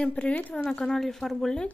Всім привіт! Ви на каналі Фарбуліт.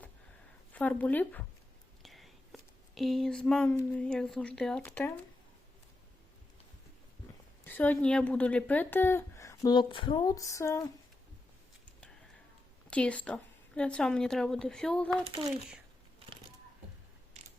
Фарбуліп. І з вами, як завжди, Артем. Сьогодні я буду ліпити блокфрутс тісто. Для цього мені треба буде фіолетовий,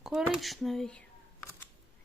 коричневий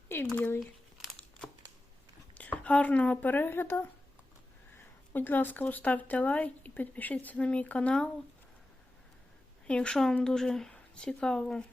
і білий. Гарного перегляду! Будь ласка, поставте лайк і підпишіться на мій канал. Якщо вам дуже цікаво,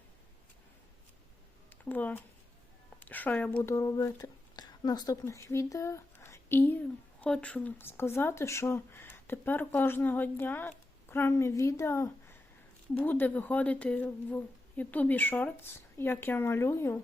в що я буду робити в наступних відео. І хочу сказати, що тепер кожного дня, крім відео, буде виходити в Ютубі Shorts, як я малюю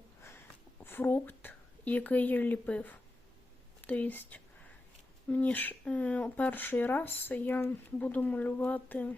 фрукт, який я ліпив. Тобто, Мені ж е, перший раз я буду малювати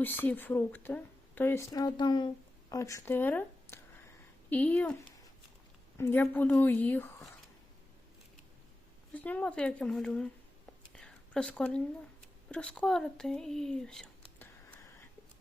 усі фрукти, тобто на одному А4, і я буду їх знімати, як я малюю. Прискорено. прискорити і все.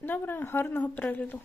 Добре, гарного перегляду.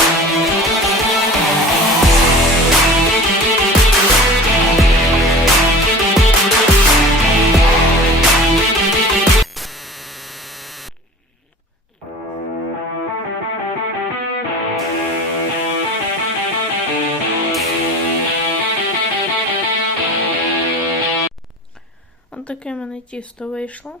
Таке мене тісто вийшло.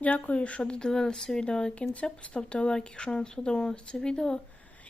Дякую, що додивилися відео до кінця. Поставте лайк, якщо вам сподобалося це відео.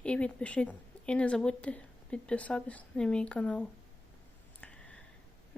І підпишіть. І не забудьте підписатись на мій канал.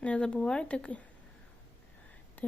Не забувайте,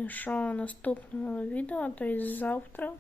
що наступного відео, тобто завтра,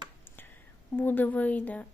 буде вийде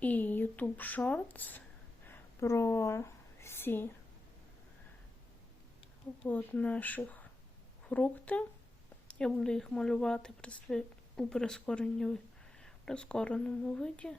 і YouTube Shorts про всі от наших фруктів. Я буду їх малювати у прискореному, виді.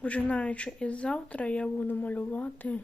Починаючи із завтра, я буду малювати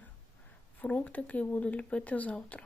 фруктики і буду ліпити завтра.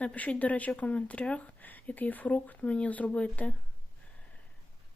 Напишіть, до речі, в коментарях, який фрукт мені зробити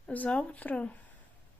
завтра.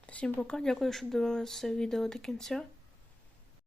Всім пока, дякую, що дивилися відео до кінця.